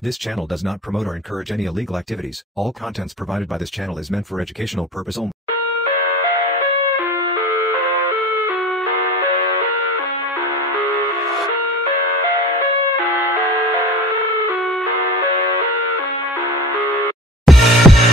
This channel does not promote or encourage any illegal activities. All contents provided by this channel is meant for educational purpose only.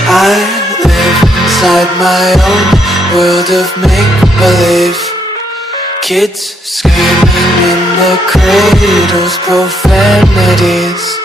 I live inside my own world of make-believe Kids screaming in the cradles, profanities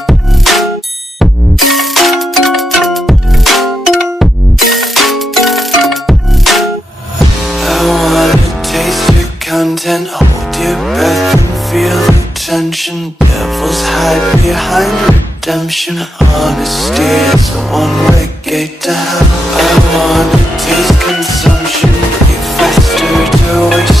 the tension. Devils hide behind redemption. Honesty is a one-way gate to hell. I wanna taste consumption, you faster to waste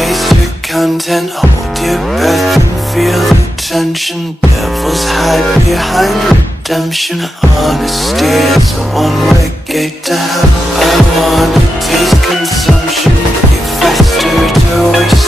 taste your content, hold your breath and feel the tension. Devils hide behind redemption. Honesty is a one-way gate to hell. I wanna taste consumption, you faster to waste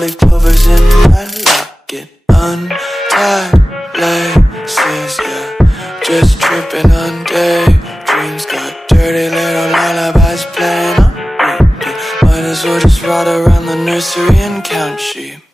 like the in my locket. Untied laces, yeah. Just tripping on daydreams. Got dirty little lullabies playing on repeat. Might as well just ride around the nursery and count sheep.